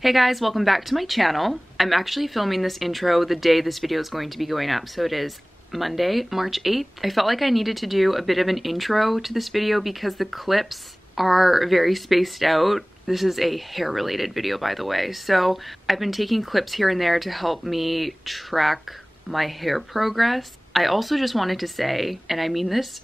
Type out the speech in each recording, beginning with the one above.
Hey guys, welcome back to my channel. I'm actually filming this intro the day this video is going to be going up, so it is Monday, March 8th. I felt like I needed to do a bit of an intro to this video because the clips are very spaced out. This is a hair related video by the way. So I've been taking clips here and there to help me track my hair progress. I also just wanted to say, and I mean this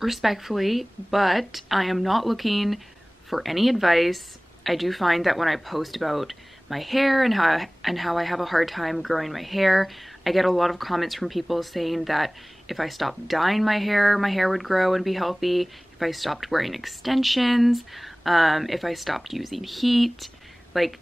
respectfully, but I am not looking for any advice. I do find that when I post about my hair and how I, and how I have a hard time growing my hair. I get a lot of comments from people saying that if I stopped dyeing my hair, my hair would grow and be healthy. If I stopped wearing extensions, um, if I stopped using heat, like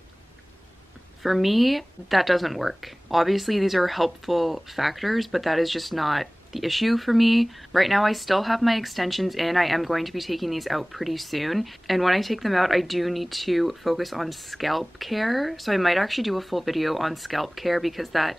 for me, that doesn't work. Obviously, these are helpful factors, but that is just not the issue for me. Right now I still have my extensions in. I am going to be taking these out pretty soon. And when I take them out, I do need to focus on scalp care. So I might actually do a full video on scalp care because that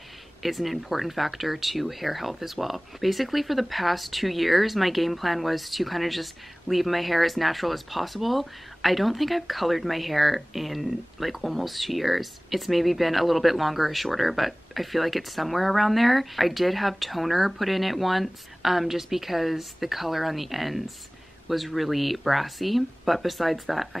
is an important factor to hair health as well. Basically for the past two years, my game plan was to kind of just leave my hair as natural as possible. I don't think I've colored my hair in like almost two years. It's maybe been a little bit longer or shorter, but I feel like it's somewhere around there. I did have toner put in it once um, just because the color on the ends was really brassy. But besides that, I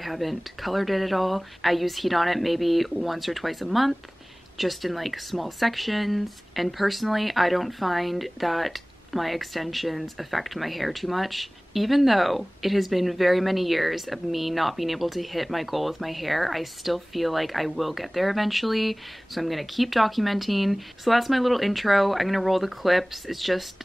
haven't colored it at all. I use heat on it maybe once or twice a month just in like small sections. And personally, I don't find that my extensions affect my hair too much. Even though it has been very many years of me not being able to hit my goal with my hair, I still feel like I will get there eventually. So I'm gonna keep documenting. So that's my little intro. I'm gonna roll the clips. It's just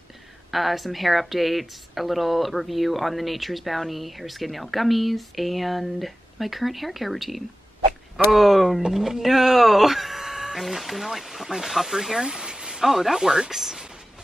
uh, some hair updates, a little review on the Nature's Bounty Hair Skin Nail Gummies, and my current hair care routine. Oh no! I'm gonna like put my puffer here. Oh, that works.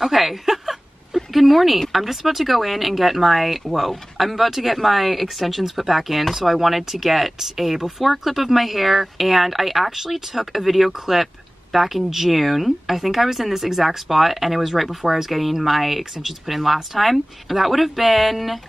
Okay. Good morning. I'm just about to go in and get my, whoa, I'm about to get my extensions put back in. So I wanted to get a before clip of my hair and I actually took a video clip back in June. I think I was in this exact spot and it was right before I was getting my extensions put in last time. That would have been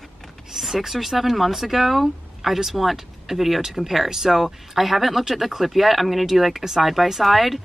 six or seven months ago. I just want a video to compare. So I haven't looked at the clip yet. I'm gonna do like a side by side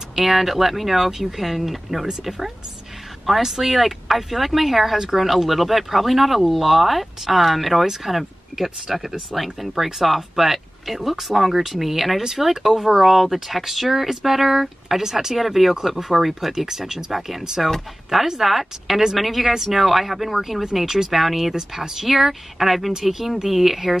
and let me know if you can notice a difference. Honestly, like I feel like my hair has grown a little bit, probably not a lot. Um, it always kind of gets stuck at this length and breaks off, but it looks longer to me and I just feel like overall the texture is better. I just had to get a video clip before we put the extensions back in. So that is that. And as many of you guys know, I have been working with Nature's Bounty this past year and I've been taking the hair,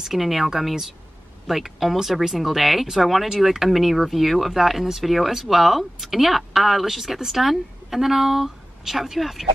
skin, and nail gummies like almost every single day. So I want to do like a mini review of that in this video as well. And yeah, uh, let's just get this done and then I'll chat with you after.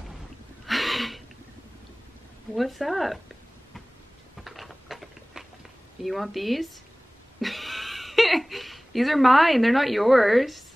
What's up? You want these? These are mine, they're not yours.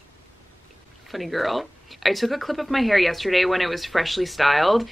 Funny girl. I took a clip of my hair yesterday when it was freshly styled.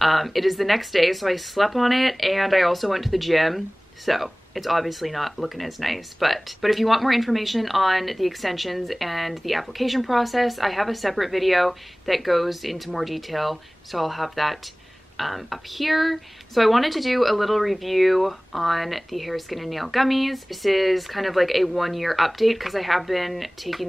Um, it is the next day, so I slept on it and I also went to the gym. So it's obviously not looking as nice, but, but if you want more information on the extensions and the application process, I have a separate video that goes into more detail. So I'll have that um, up here. So I wanted to do a little review on the hair, skin, and nail gummies. This is kind of like a one year update because I have been taking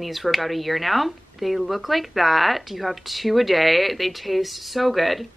these for about a year now. They look like that. You have two a day. They taste so good.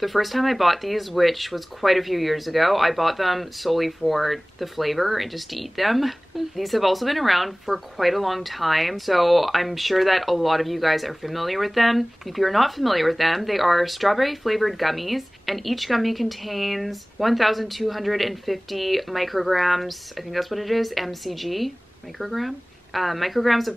The first time I bought these, which was quite a few years ago, I bought them solely for the flavor and just to eat them. these have also been around for quite a long time, so I'm sure that a lot of you guys are familiar with them. If you're not familiar with them, they are strawberry flavored gummies, and each gummy contains 1,250 micrograms, I think that's what it is, MCG, microgram? Uh, micrograms of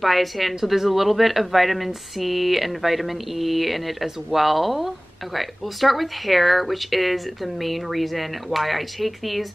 biotin. So there's a little bit of vitamin C and vitamin E in it as well. Okay, we'll start with hair, which is the main reason why I take these.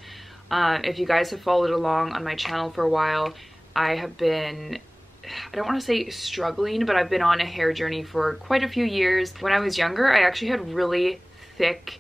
Um, if you guys have followed along on my channel for a while, I have been, I don't want to say struggling, but I've been on a hair journey for quite a few years. When I was younger, I actually had really thick,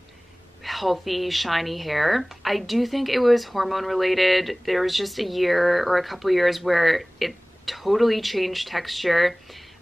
healthy, shiny hair. I do think it was hormone related. There was just a year or a couple years where it totally changed texture,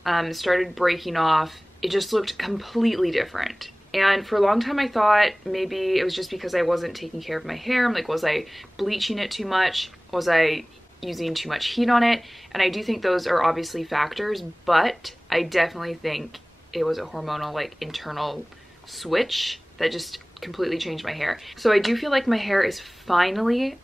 um, started breaking off. It just looked completely different. And for a long time I thought maybe it was just because I wasn't taking care of my hair. I'm like, was I bleaching it too much? Was I using too much heat on it. And I do think those are obviously factors, but I definitely think it was a hormonal like internal switch that just completely changed my hair. So I do feel like my hair is finally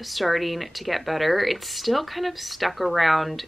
starting to get better. It's still kind of stuck around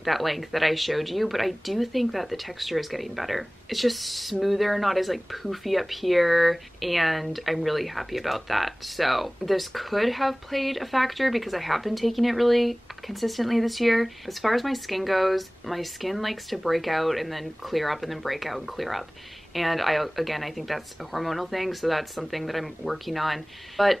that length that I showed you, but I do think that the texture is getting better. It's just smoother, not as like poofy up here, and I'm really happy about that. So this could have played a factor because I have been taking it really consistently this year. As far as my skin goes, my skin likes to break out and then clear up and then break out and clear up. And I, again, I think that's a hormonal thing, so that's something that I'm working on. But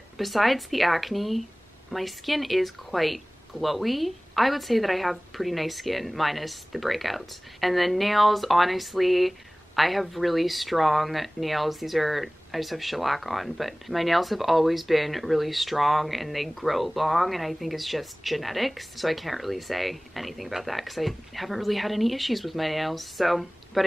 besides the acne, my skin is quite glowy. I would say that I have pretty nice skin minus the breakouts. And then nails, honestly, I have really strong nails. These are, I just have shellac on, but my nails have always been really strong and they grow long and I think it's just genetics. So I can't really say anything about that because I haven't really had any issues with my nails. So, but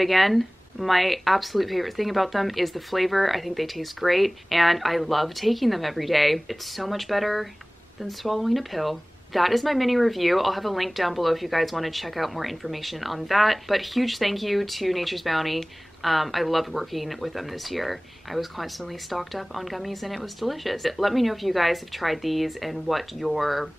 again, my absolute favorite thing about them is the flavor. I think they taste great and I love taking them every day. It's so much better than swallowing a pill that is my mini review. I'll have a link down below if you guys want to check out more information on that. But huge thank you to Nature's Bounty. Um, I loved working with them this year. I was constantly stocked up on gummies and it was delicious. Let me know if you guys have tried these and what your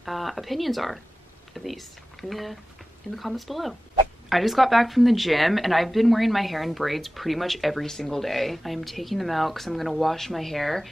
uh, opinions are of these in the, in the comments below. I just got back from the gym and I've been wearing my hair in braids pretty much every single day. I'm taking them out because I'm going to wash my hair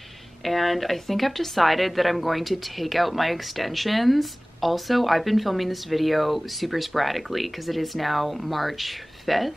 and I think I've decided that I'm going to take out my extensions also, I've been filming this video super sporadically because it is now March 5th,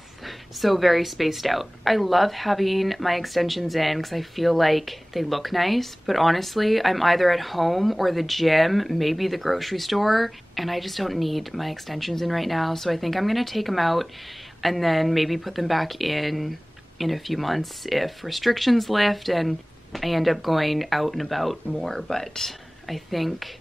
so very spaced out. I love having my extensions in because I feel like they look nice, but honestly, I'm either at home or the gym, maybe the grocery store, and I just don't need my extensions in right now, so I think I'm gonna take them out and then maybe put them back in in a few months if restrictions lift and I end up going out and about more, but I think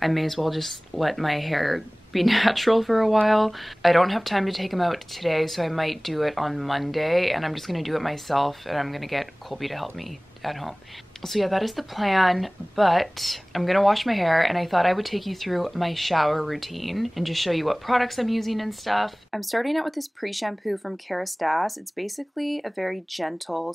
I may as well just let my hair be natural for a while. I don't have time to take them out today, so I might do it on Monday, and I'm just gonna do it myself, and I'm gonna get Colby to help me at home. So yeah, that is the plan, but I'm gonna wash my hair and I thought I would take you through my shower routine and just show you what products I'm using and stuff. I'm starting out with this pre-shampoo from Kerastase. It's basically a very gentle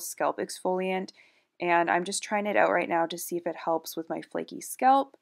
scalp exfoliant and I'm just trying it out right now to see if it helps with my flaky scalp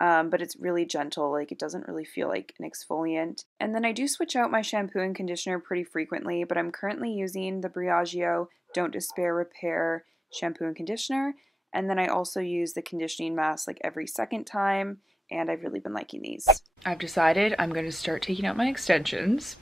um, but it's really gentle. Like it doesn't really feel like an exfoliant. And then I do switch out my shampoo and conditioner pretty frequently, but I'm currently using the Briogeo Don't Despair Repair shampoo and conditioner. And then I also use the conditioning mask like every second time, and I've really been liking these. I've decided I'm going to start taking out my extensions,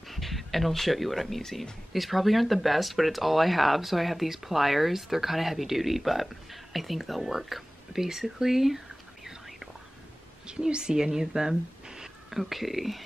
and I'll show you what I'm using. These probably aren't the best, but it's all I have, so I have these pliers. They're kind of heavy duty, but I think they'll work. Basically, can you see any of them? Okay.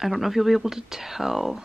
I don't know if you'll be able to tell.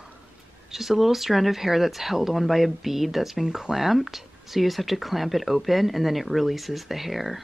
It's just a little strand of hair that's held on by a bead that's been clamped. So you just have to clamp it open and then it releases the hair.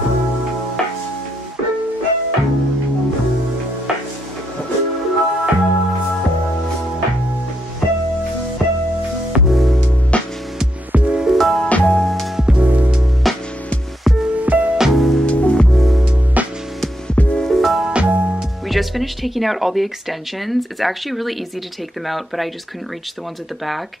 Finished taking out all the extensions. It's actually really easy to take them out, but I just couldn't reach the ones at the back.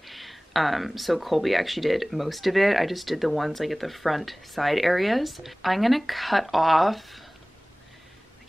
Um, so Colby actually did most of it. I just did the ones like at the front side areas. I'm gonna cut off,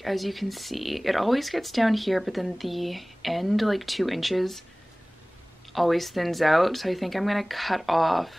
as you can see, it always gets down here, but then the end like two inches always thins out. So I think I'm gonna cut off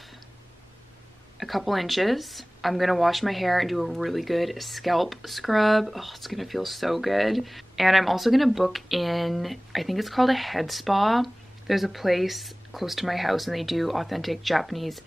a couple inches I'm gonna wash my hair and do a really good scalp scrub. Oh, it's gonna feel so good. And I'm also gonna book in, I think it's called a head spa. There's a place close to my house and they do authentic Japanese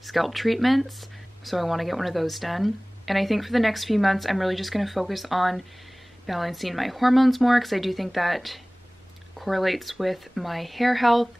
scalp treatments. So I wanna get one of those done. And I think for the next few months, I'm really just gonna focus on balancing my hormones more because I do think that correlates with my hair health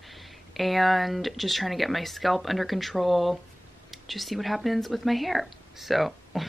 and just trying to get my scalp under control just see what happens with my hair. So.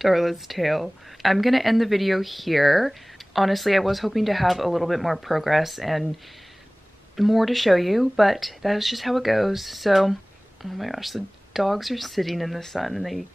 Darla's tail. I'm gonna end the video here. honestly, I was hoping to have a little bit more progress and more to show you, but that is just how it goes. So, oh my gosh, the dogs are sitting in the sun and they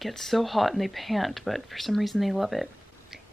get so hot and they pant, but for some reason they love it.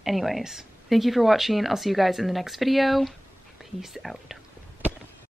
Anyways, thank you for watching. I'll see you guys in the next video. Peace out.